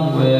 along with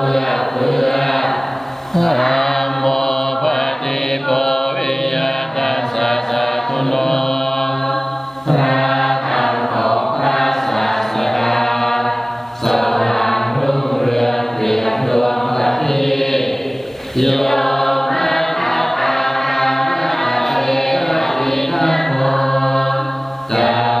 Yeah.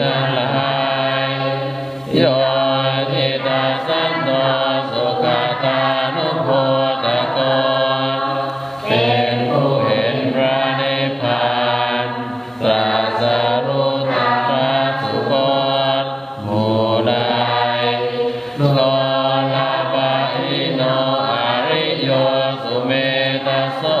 الصالحين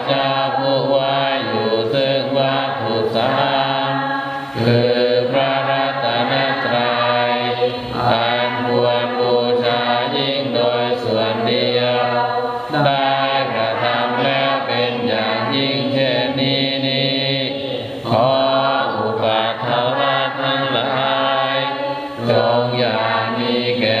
ามีแก่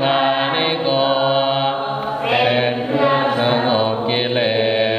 พาเป็นเครื่อสงบกิเล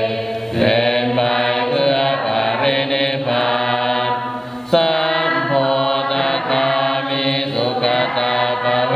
สเป็นไปเพื่อปรินิานสัมโพธคมิสุขตาเว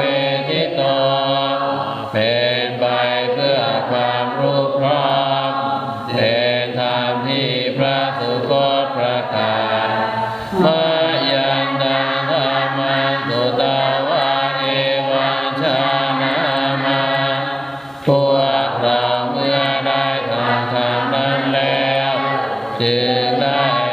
ทิโต